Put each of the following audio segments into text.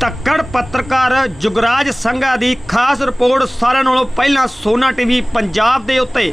ਤੱਕੜ ਪੱਤਰਕਾਰ ਜੁਗਰਾਜ ਸੰਘਾ ਦੀ ਖਾਸ ਰਿਪੋਰਟ ਸਾਰਿਆਂ ਨਾਲੋਂ ਪਹਿਲਾਂ ਸੋਨਾ ਟੀਵੀ ਪੰਜਾਬ ਦੇ ਉੱਤੇ।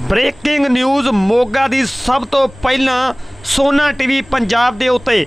ਬ੍ਰੇਕਿੰਗ ਨਿਊਜ਼ ਮੋਗਾ ਦੀ ਸਭ ਤੋਂ ਪਹਿਲਾਂ ਸੋਨਾ ਟੀਵੀ ਪੰਜਾਬ ਦੇ ਉੱਤੇ।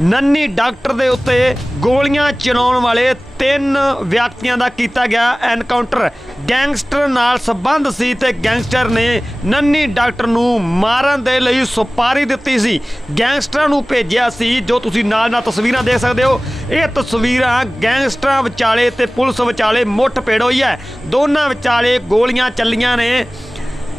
ਨੰਨੀ ਡਾਕਟਰ ਦੇ ਉੱਤੇ ਗੋਲੀਆਂ ਚਲਾਉਣ ਵਾਲੇ ਤਿੰਨ ਵਿਅਕਤੀਆਂ ਦਾ ਕੀਤਾ ਗਿਆ ਐਨਕਾਊਂਟਰ। ਗੈਂਗਸਟਰ ਨਾਲ ਸੰਬੰਧ ਸੀ ਤੇ ਗੈਂਗਸਟਰ ਨੇ ਨੰਨੀ ਡਾਕਟਰ ਨੂੰ ਮਾਰਨ ਦੇ ਲਈ ਸੁਪਾਰੀ ਦਿੱਤੀ ਸੀ। ਗੈਂਗਸਟਰਾਂ ਨੂੰ ਭੇਜਿਆ ਸੀ, ਜੋ ਤੁਸੀਂ ਨਾਲ ਨਾਲ ਤਸਵੀਰਾਂ ਦੇਖ ਸਕਦੇ ਹੋ। ਇਹ ਤਸਵੀਰਾਂ ਗੈਂਗਸਟਰਾਂ ਵਿਚਾਲੇ ਤੇ ਪੁਲਿਸ ਵਿਚਾਲੇ ਮੁੱਠ ਪੇੜ ਹੋਈ ਹੈ। ਦੋਨਾਂ ਵਿਚਾਲੇ ਗੋਲੀਆਂ ਚੱਲੀਆਂ ਨੇ।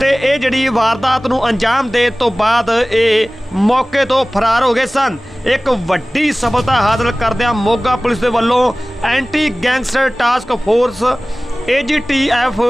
ਤੇ ਇਹ ਜਿਹੜੀ ਵਾਰਦਾਤ ਨੂੰ ਅੰਜਾਮ ਦੇਣ ਤੋਂ ਬਾਅਦ ਇਹ ਮੌਕੇ ਤੋਂ ਫਰਾਰ ਹੋ ਗਏ ਸਨ। ਇੱਕ ਵੱਡੀ ਸਫਲਤਾ ਹਾਸਲ ਕਰਦਿਆਂ ਮੋਗਾ ਪੁਲਿਸ ਦੇ ਵੱਲੋਂ anti gangster task force AGTF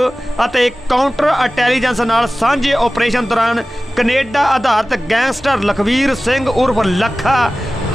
ਅਤੇ ਕਾਊਂਟਰ ਇੰਟੈਲੀਜੈਂਸ ਨਾਲ ਸਾਂਝੇ ਆਪਰੇਸ਼ਨ ਦੌਰਾਨ ਕੈਨੇਡਾ ਆਧਾਰਿਤ ਗੈਂਗਸਟਰ ਲਖਵੀਰ ਸਿੰਘ ਉਰਫ ਲੱਖਾ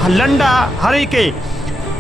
ਹਲੰਡਾ ਹਰੀਕੇ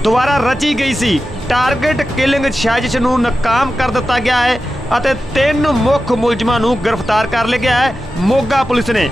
ਦੁਆਰਾ ਰਚੀ ਗਈ ਸੀ। ਟਾਰਗੇਟ ਕਿਲਿੰਗ ਸਾਜ਼ਿਸ਼ ਨੂੰ ਨਾਕਾਮ ਕਰ ਦਿੱਤਾ ਗਿਆ ਹੈ ਅਤੇ ਤਿੰਨ ਮੁੱਖ ਮੁਲਜ਼ਮਾਂ ਨੂੰ ਗ੍ਰਿਫਤਾਰ ਕਰ ਲਿਆ ਗਿਆ ਹੈ। ਮੋਗਾ ਪੁਲਿਸ ਨੇ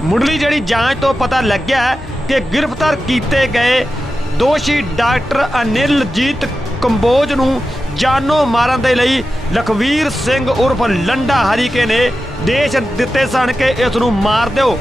ਮੁੱਢਲੀ ਜਿਹੜੀ ਜਾਂਚ ਤੋਂ ਪਤਾ ਲੱਗਿਆ ਹੈ ਕਿ ਗ੍ਰਿਫਤਾਰ ਕੀਤੇ ਗਏ ਦੋਸ਼ੀ ਡਾਕਟਰ ਅਨਿਲਜੀਤ ਕੰਬੋਜ ਨੂੰ ਜਾਨੋਂ ਮਾਰਨ ਦੇ ਲਈ ਲਖਵੀਰ ਸਿੰਘ ਉਰਫ ਲੰਡਾ ਹਰੀਕੇ ਨੇ ਦੇਸ਼ ਦਿੱਤੇ ਸਨ ਕਿ ਇਸ ਨੂੰ ਮਾਰ ਦਿਓ।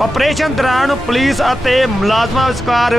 ਆਪਰੇਸ਼ਨ ਦੌਰਾਨ ਪੁਲਿਸ ਅਤੇ ਮੁਲਾਜ਼ਮਾਂ ਵਿਚਕਾਰ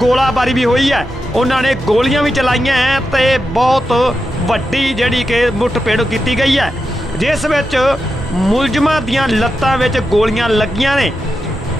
ਗੋਲਾਬਾਰੀ ਵੀ ਹੋਈ ਹੈ। ਉਹਨਾਂ ਨੇ ਗੋਲੀਆਂ ਵੀ ਚਲਾਈਆਂ ਹੈ ਤੇ ਬਹੁਤ ਵੱਡੀ ਜਿਹੜੀ ਕਿ ਮੁੱਠਭੇੜ ਕੀਤੀ ਗਈ ਹੈ। ਜਿਸ ਵਿੱਚ ਮੁਲਜ਼ਮਾਂ ਦੀਆਂ ਲੱਤਾਂ ਵਿੱਚ ਗੋਲੀਆਂ ਲੱਗੀਆਂ ਨੇ।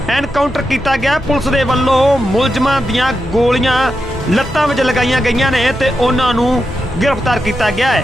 ਐਨਕਾਊਂਟਰ ਕੀਤਾ ਗਿਆ। ਪੁਲਿਸ ਦੇ ਵੱਲੋਂ ਮੁਲਜ਼ਮਾਂ ਦੀਆਂ ਗੋਲੀਆਂ ਲੱਤਾਂ ਵਿੱਚ ਲਗਾਈਆਂ ਗਈਆਂ ਨੇ ਤੇ ਉਹਨਾਂ ਨੂੰ ਗ੍ਰਿਫਤਾਰ ਕੀਤਾ ਗਿਆ ਹੈ।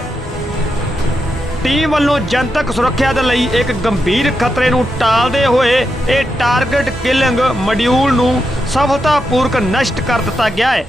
ਟੀਮ ਵੱਲੋਂ ਜਨਤਕ ਸੁਰੱਖਿਆ ਦੇ ਲਈ ਇੱਕ ਗੰਭੀਰ ਖਤਰੇ ਨੂੰ ਟਾਲਦੇ ਹੋਏ ਇਹ ਟਾਰਗੇਟ ਕਿਲਿੰਗ ਮੋਡਿਊਲ ਨੂੰ ਸਫਲਤਾਪੂਰਵਕ ਨਸ਼ਟ ਕਰ ਦਿੱਤਾ ਗਿਆ ਹੈ।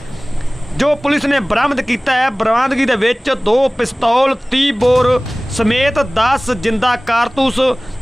ਜੋ ਪੁਲਿਸ ਨੇ ਬਰਾਮਦ ਕੀਤਾ ਹੈ, ਬਰਾਮਦਗੀ ਦੇ ਵਿੱਚ ਦੋ ਪਿਸਤੌਲ 30 ਬੋਰ ਸਮੇਤ 10 ਜਿੰਦਾ ਕਾਰਤੂਸ,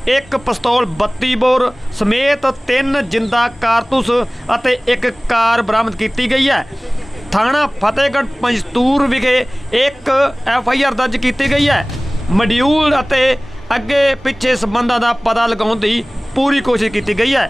ਇੱਕ ਪਿਸਤੌਲ 32 ਬੋਰ ਸਮੇਤ ਤਿੰਨ ਜਿੰਦਾ ਕਾਰਤੂਸ ਅਤੇ ਇੱਕ ਕਾਰ ਬਰਾਮਦ ਕੀਤੀ ਗਈ ਹੈ। ਥਾਣਾ ਫਤਿਹਗੜ੍ਹ ਪੰਜਤੂਰ ਵਿਖੇ ਇੱਕ ਐਫ ਆਈ ਆਰ ਦਰਜ ਕੀਤੀ ਗਈ ਹੈ। ਮੋਡਿਊਲ ਅਤੇ ਅੱਗੇ ਪਿੱਛੇ ਸੰਬੰਧਾਂ ਦਾ ਪਤਾ ਲਗਾਉਣ ਦੀ ਪੂਰੀ ਕੋਸ਼ਿਸ਼ ਕੀਤੀ ਗਈ ਹੈ।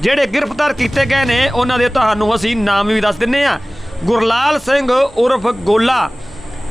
ਜਿਹੜੇ ਗ੍ਰਿਫਤਾਰ ਕੀਤੇ ਗਏ ਨੇ, ਉਹਨਾਂ ਦੇ ਤੁਹਾਨੂੰ ਅਸੀਂ ਨਾਮ ਵੀ ਦੱਸ ਦਿੰਨੇ ਆ ਗੁਰਲਾਲ ਸਿੰਘ ਉਰਫ ਗੋਲਾ,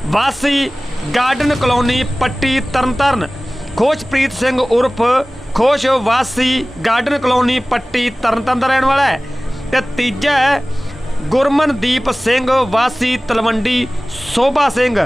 ਵਾਸੀ ਗਾਰਡਨ ਕਲੋਨੀ ਪੱਟੀ ਤਰਨਤਾਰਨ, ਖੁਸ਼ਪ੍ਰੀਤ ਸਿੰਘ ਉਰਫ ਖੋਸ਼ ਵਾਸੀ ਗਾਰਡਨ ਕਲੋਨੀ ਪੱਟੀ ਤਰਨਤਾਰਨ ਦਾ ਰਹਿਣ ਵਾਲਾ ਹੈ। ਤੇ ਤੀਜਾ ਹੈ ਗੁਰਮਨਦੀਪ ਸਿੰਘ, ਵਾਸੀ ਤਲਵੰਡੀ ਸੋਭਾ ਸਿੰਘ।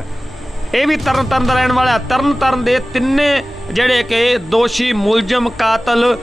ਇਹ ਵੀ ਤਰਨ ਤਾਰਨ ਦਾ ਰਹਿਣ ਵਾਲਾ ਹੈ। ਤਰਨ ਤਾਰਨ ਦੇ ਤਿੰਨੇ ਜਿਹੜੇ ਕਿ ਦੋਸ਼ੀ, ਮੁਲਜ਼ਮ, ਕਾਤਲ,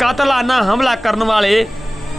ਕਾਤਲਾਨਾ ਹਮਲਾ ਕਰਨ ਵਾਲੇ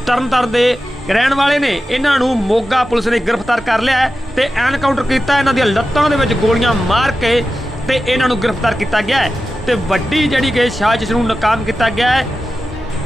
ਤਰਨ ਤਾਰਨ ਦੇ ਰਹਿਣ ਵਾਲੇ ਨੇ। ਇਹਨਾਂ ਨੂੰ ਮੋਗਾ ਪੁਲਿਸ ਨੇ ਗ੍ਰਿਫਤਾਰ ਕਰ ਲਿਆ ਹੈ ਤੇ ਐਨਕਾਊਂਟਰ ਕੀਤਾ ਇਹਨਾਂ ਦੀਆਂ ਲੱਤਾਂ ਦੇ ਵਿੱਚ ਗੋਲੀਆਂ ਮਾਰ ਕੇ ਤੇ ਇਹਨਾਂ ਨੂੰ ਗ੍ਰਿਫਤਾਰ ਕੀਤਾ ਗਿਆ ਹੈ। ਤੇ ਵੱਡੀ ਜਿਹੜੀ ਕਿ ਸਾਜ਼ਿਸ਼ ਨੂੰ ਨਾਕਾਮ ਕੀਤਾ ਗਿਆ ਹੈ,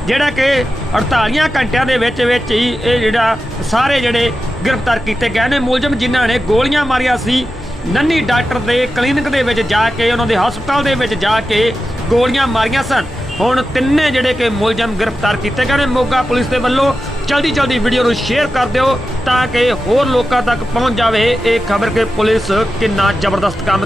ਜਿਹੜਾ ਕਿ 48 ਘੰਟਿਆਂ ਦੇ ਵਿੱਚ ਵਿੱਚ ਹੀ ਇਹ ਜਿਹੜਾ ਸਾਰੇ ਜਿਹੜੇ ਗ੍ਰਿਫਤਾਰ ਕੀਤੇ ਗਏ ਨੇ। ਮੁਲਜ਼ਮ ਜਿਨ੍ਹਾਂ ਨੇ ਗੋਲੀਆਂ ਮਾਰੀਆਂ ਸੀ ਨੰਨੀ ਡਾਕਟਰ ਦੇ ਕਲੀਨਿਕ ਦੇ ਵਿੱਚ ਜਾ ਕੇ, ਉਹਨਾਂ ਦੇ ਹਸਪਤਾਲ ਦੇ ਵਿੱਚ ਜਾ ਕੇ ਗੋਲੀਆਂ ਮਾਰੀਆਂ ਸਨ। ਹੁਣ ਤਿੰਨੇ ਜਿਹੜੇ ਕਿ ਮੁਲਜ਼ਮ ਗ੍ਰਿਫਤਾਰ ਕੀਤੇ ਗਏ ਨੇ। ਮੋਗਾ ਪੁਲਿਸ ਦੇ ਵੱਲੋਂ ਜਲਦੀ ਜਲਦੀ ਵੀਡੀਓ ਨੂੰ ਸ਼ੇਅਰ ਕਰ ਦਿਓ ਤਾਂ ਕਿ ਹੋਰ ਲੋਕਾਂ ਤੱਕ ਪਹੁੰਚ ਜਾਵੇ। ਇਹ ਖਬਰ ਕਿ ਪੁਲਿਸ ਕਿੰਨਾ ਜ਼ਬਰਦਸਤ ਕੰਮ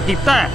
ਕੀਤਾ ਹੈ।